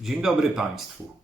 Dzień dobry Państwu.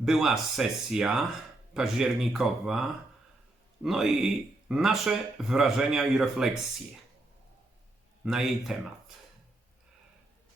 Była sesja październikowa, no i nasze wrażenia i refleksje na jej temat.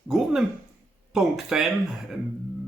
Głównym punktem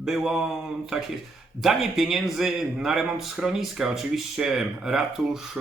było takie danie pieniędzy na remont schroniska. Oczywiście ratusz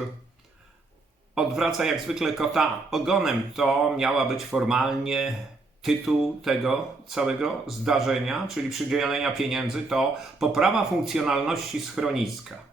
odwraca jak zwykle kota ogonem. To miała być formalnie tytuł tego całego zdarzenia, czyli przydzielenia pieniędzy, to poprawa funkcjonalności schroniska.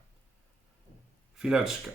Chwileczkę.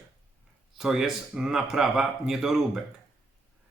To jest naprawa niedoróbek.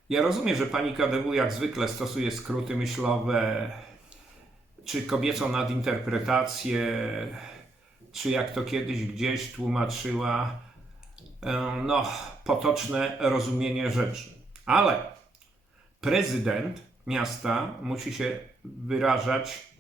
Ja rozumiem, że pani KDW jak zwykle stosuje skróty myślowe, czy kobiecą nadinterpretację, czy jak to kiedyś gdzieś tłumaczyła, e, no, potoczne rozumienie rzeczy. Ale prezydent miasta musi się wyrażać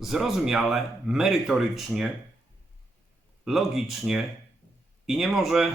zrozumiale, merytorycznie, logicznie i nie może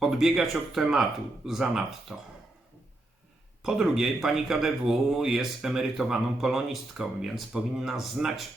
odbiegać od tematu zanadto. Po drugie, pani KDW jest emerytowaną polonistką, więc powinna znać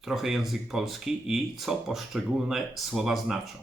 trochę język polski i co poszczególne słowa znaczą.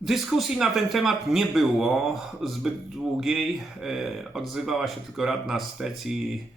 Dyskusji na ten temat nie było zbyt długiej. E, Odzywała się tylko radna Stec i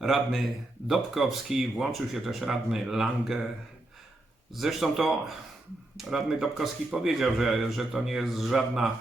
radny Dobkowski, włączył się też radny Lange. Zresztą to radny Dobkowski powiedział, że, że to nie jest żadna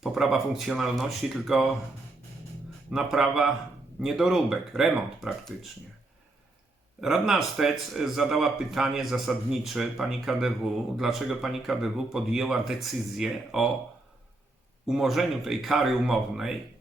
poprawa funkcjonalności, tylko naprawa niedoróbek, remont praktycznie. Radna Stec zadała pytanie zasadnicze pani KDW, dlaczego pani KDW podjęła decyzję o umorzeniu tej kary umownej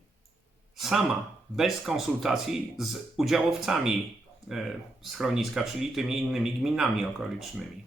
sama, bez konsultacji z udziałowcami e, schroniska, czyli tymi innymi gminami okolicznymi.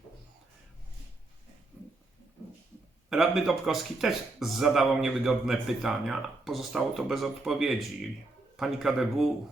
Radny Dobkowski też zadawał niewygodne pytania, pozostało to bez odpowiedzi. Pani KDW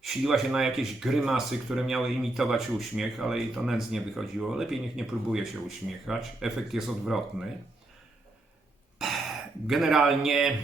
siliła się na jakieś grymasy, które miały imitować uśmiech, ale jej to nędznie wychodziło. Lepiej niech nie próbuje się uśmiechać. Efekt jest odwrotny. Generalnie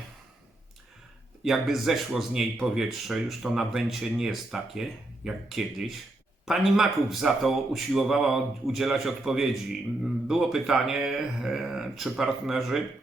jakby zeszło z niej powietrze, już to nadęcie nie jest takie jak kiedyś. Pani Maków za to usiłowała udzielać odpowiedzi. Było pytanie, e, czy partnerzy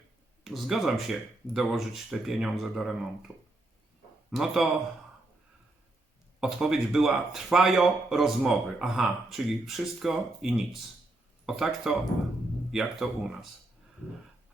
zgodzą się dołożyć te pieniądze do remontu. No to Odpowiedź była: trwają rozmowy. Aha, czyli wszystko i nic. O tak to, jak to u nas.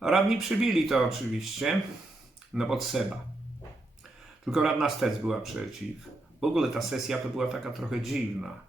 Radni przybili to oczywiście, no bo trzeba. Tylko radna Stec była przeciw. W ogóle ta sesja to była taka trochę dziwna.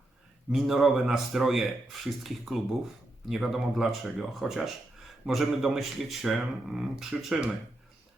Minorowe nastroje wszystkich klubów, nie wiadomo dlaczego, chociaż możemy domyślić się mm, przyczyny.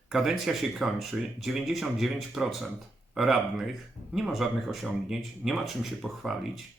Kadencja się kończy, 99% radnych nie ma żadnych osiągnięć, nie ma czym się pochwalić.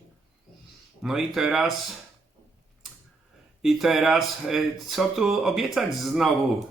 No i teraz, i teraz, e, co tu obiecać znowu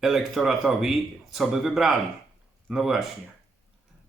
elektoratowi, co by wybrali? No właśnie.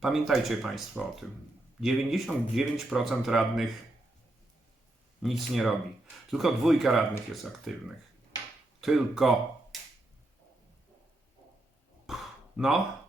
Pamiętajcie Państwo o tym. 99% radnych nic nie robi. Tylko dwójka radnych jest aktywnych. Tylko. No,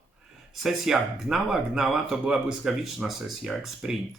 sesja gnała, gnała, to była błyskawiczna sesja, jak sprint.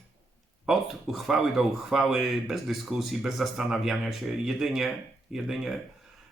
Od uchwały do uchwały, bez dyskusji, bez zastanawiania się, jedynie, jedynie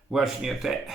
właśnie te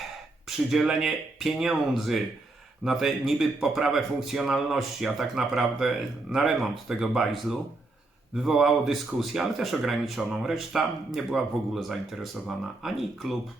przydzielenie pieniędzy na tę niby poprawę funkcjonalności, a tak naprawdę na remont tego bajzlu, wywołało dyskusję, ale też ograniczoną. Reszta nie była w ogóle zainteresowana. Ani klub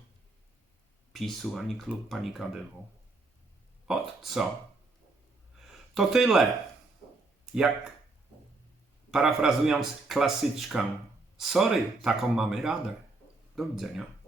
PiSu, ani klub pani KDW. Od co? To tyle. Jak parafrazując klasyczkę. Sorry, taką mamy radę. Do widzenia.